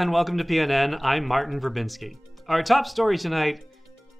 and welcome to PNN. I'm Martin Verbinski. Our top story tonight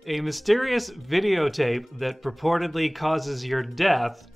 a mysterious videotape that purportedly causes your death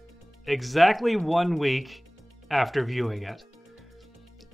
exactly one week after viewing it.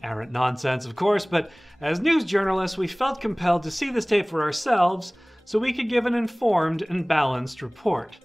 Arrant nonsense, of course, but as news journalists, we felt compelled to see this tape for ourselves so we could give an informed and balanced report.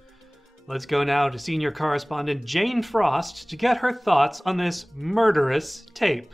Let's go now to senior correspondent Jane Frost to get her thoughts on this murderous tape.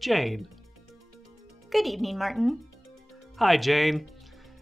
Jane. Good evening, Martin. Hi, Jane.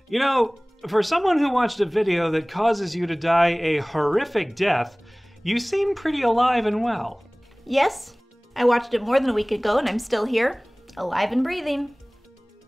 You know, for someone who watched a video that causes you to die a horrific death, you seem pretty alive and well. Yes, I watched it more than a week ago and I'm still here, alive and breathing.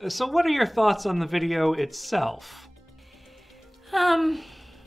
So, what are your thoughts on the video itself? Um,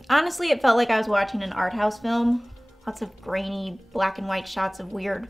honestly, it felt like I was watching an art house film. Lots of grainy, black and white shots of weird,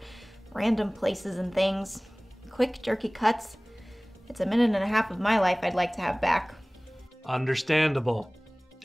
random places and things. Quick, jerky cuts. It's a minute and a half of my life I'd like to have back. Understandable.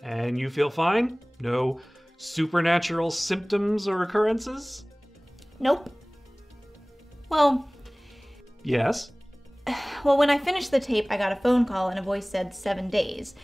And you feel fine? No supernatural symptoms or occurrences? Nope. Well, Yes. well, when I finished the tape, I got a phone call and a voice said seven days.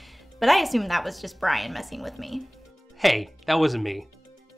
But I assumed that was just Brian messing with me. Hey, that wasn't me.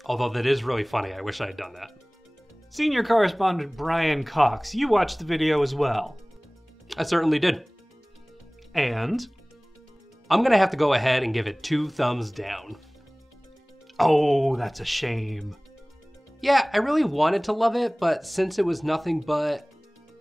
Although that is really funny. I wish I had done that. Senior correspondent Brian Cox, you watched the video as well. I certainly did. And? I'm gonna have to go ahead and give it two thumbs down. Oh, that's a shame. Yeah, I really wanted to love it, but since it was nothing but,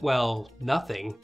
well, nothing,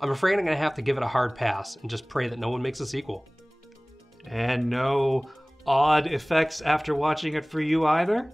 I'm afraid I'm gonna have to give it a hard pass and just pray that no one makes a sequel. And no odd effects after watching it for you either?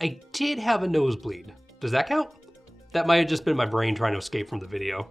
I did have a nosebleed. Does that count? That might have just been my brain trying to escape from the video.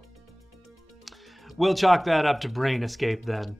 We'll chalk that up to brain escape then.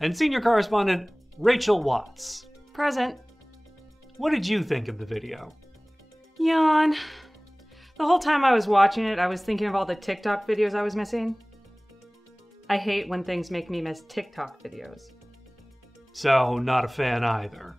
And senior correspondent Rachel Watts, Present. what did you think of the video? Yawn. The whole time I was watching it, I was thinking of all the TikTok videos I was missing. I hate when things make me miss TikTok videos. So, not a fan either.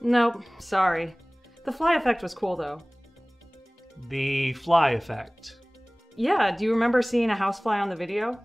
Nope, sorry. The fly effect was cool though. The fly effect. Yeah, do you remember seeing a housefly on the video?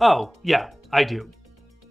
Oh, yeah, I do.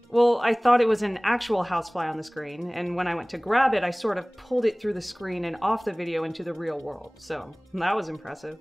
Well, I thought it was an actual housefly on the screen, and when I went to grab it, I sort of pulled it through the screen and off the video into the real world, so that was impressive.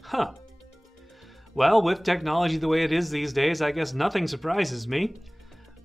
Huh. Well, with technology the way it is these days, I guess nothing surprises me.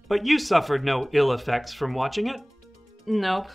But you suffered no ill effects from watching it? Nope.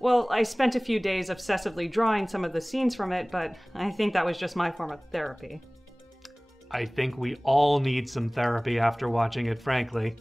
Well, I spent a few days obsessively drawing some of the scenes from it, but I think that was just my form of therapy. I think we all need some therapy after watching it, frankly.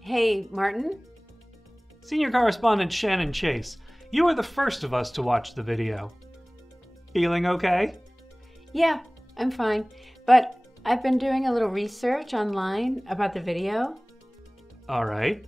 Hey, Martin? Senior correspondent Shannon Chase, you were the first of us to watch the video. Feeling okay? Yeah, I'm fine. But I've been doing a little research online about the video. All right.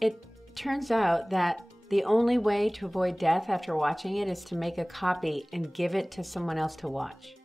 It turns out that the only way to avoid death after watching it is to make a copy and give it to someone else to watch.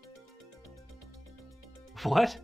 What?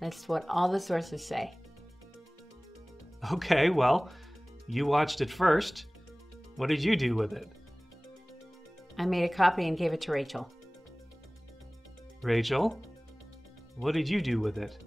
That's what all the sources say. Okay, well, you watched it first. What did you do with it? I made a copy and gave it to Rachel. Rachel? What did you do with it?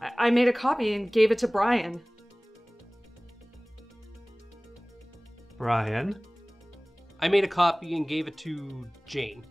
I, I made a copy and gave it to Brian. Brian? I made a copy and gave it to Jane.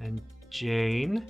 And Jane?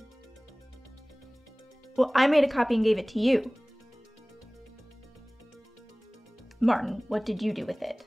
Well, I made a copy and gave it to you. Martin, what did you do with it?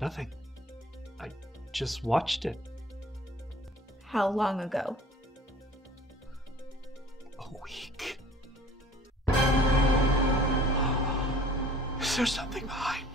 Nothing. I just watched it. How long ago? A week. Is there something behind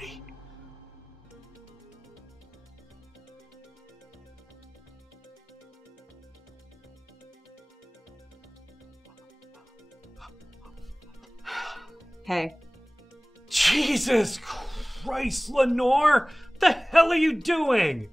Hey, Jesus Christ, Lenore! What the hell are you doing?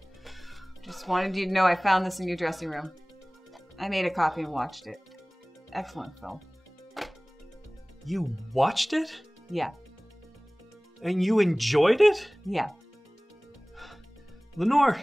Just wanted you to know I found this in your dressing room. I made a copy and watched it. Excellent film. You watched it? Yeah, And you enjoyed it? yeah. Lenore,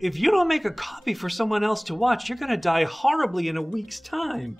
If you don't make a copy for someone else to watch, you're going to die horribly in a week's time.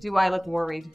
Do I look worried?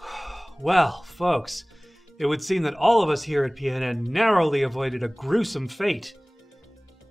Well, folks, it would seem that all of us here at PNN narrowly avoided a gruesome fate.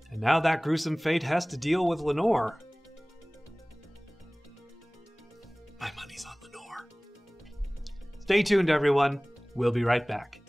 And now that gruesome fate has to deal with Lenore. My money's on Lenore. Stay tuned, everyone. We'll be right back.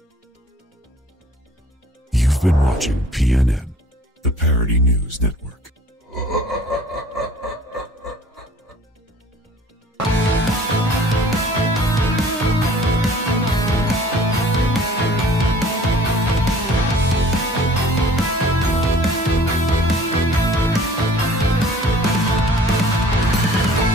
You've been watching PNN, the Parody News Network.